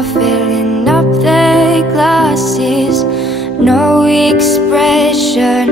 are filling up their glasses. No expression,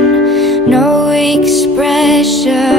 no expression.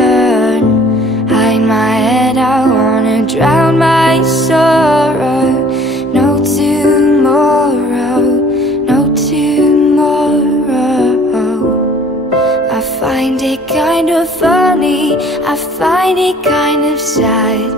Find it kind of funny, I find it kind of sad.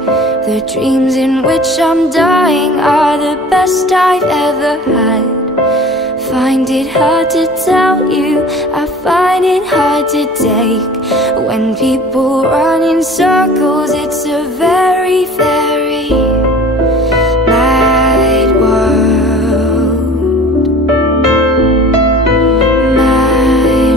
The dreams in which I'm dying are the best I've ever had. Find it hard to tell you, I find it hard to take. When people run in circles, it's a very, very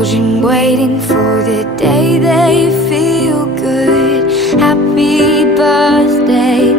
Children waiting for the day they feel good. Happy birthday,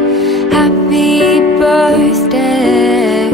happy birthday.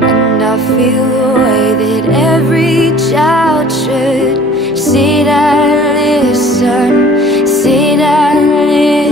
And I feel the way that every child should sit and listen, sit and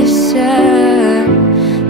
listen.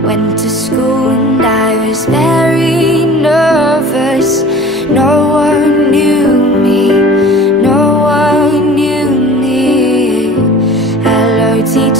Went to school and I was very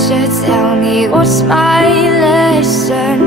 teacher, tell me what's my lesson.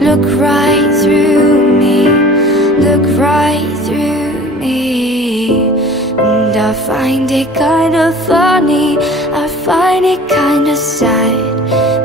Look right through me, look right through me. And I find it kind of funny, I find it kind of sad.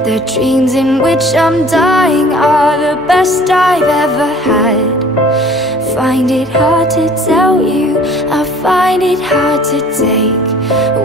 The dreams in which I'm dying are the best I've ever had. Find it hard to tell you, I find it hard to take.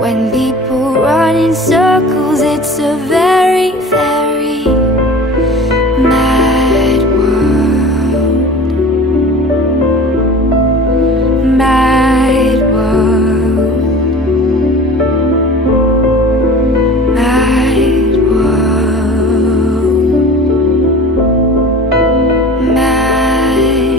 When people run in circles, it's a very